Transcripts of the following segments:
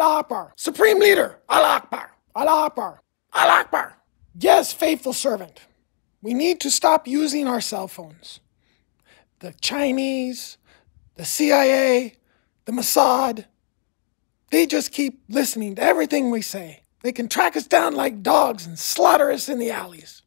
Allah Akbar. Supreme Leader, Allah Akbar. Allah Akbar. Allah Akbar. Yes, faithful servant. We need to stop using our cell phones. The Chinese, the CIA, the Mossad, they just keep listening to everything we say. They can track us down like dogs and slaughter us in the alleys.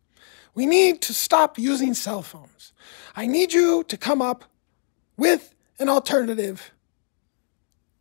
We need to stop using cell phones. I need you to come up with an alternative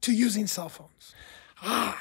to using cell phones. Ah,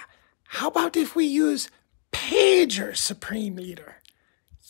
how about if we use pagers, Supreme Leader?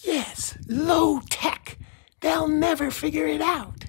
Yes, low tech. They'll never figure it out.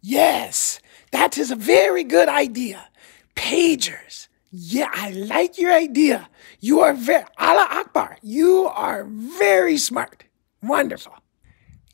Yes, that is a very good idea. Pagers. Yeah, I like your idea. You are very, Allah Akbar, you are very smart. Wonderful.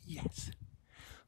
Yes.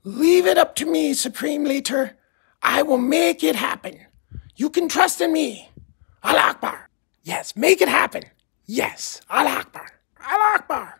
Leave it up to me, Supreme Leader. I will make it happen. You can trust in me. Allah Akbar. Yes, make it happen. Yes, Allah Akbar. Allah Akbar.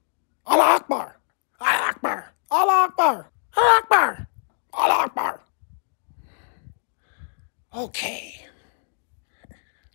Allah Akbar. Allah Akbar. Allah Akbar. Allah Akbar. Allah Akbar. Okay.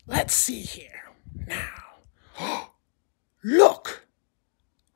Let's see here. Now. Look!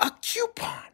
A coupon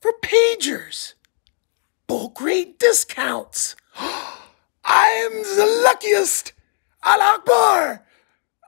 for pagers. Bulk rate discounts. I am the luckiest. Al Akbar!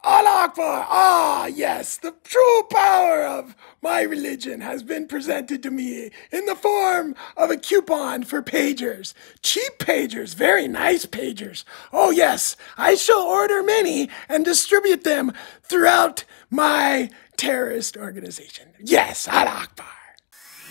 Al Akbar! Ah, yes, the true power of my religion has been presented to me in the form of a coupon for pagers. Cheap pagers, very nice pagers. Oh, yes, I shall order many and distribute them throughout my terrorist organization. Yes, Al Akbar.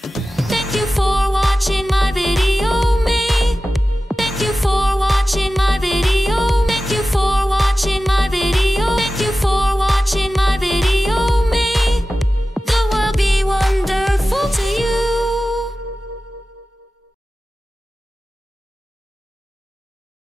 Thank you for.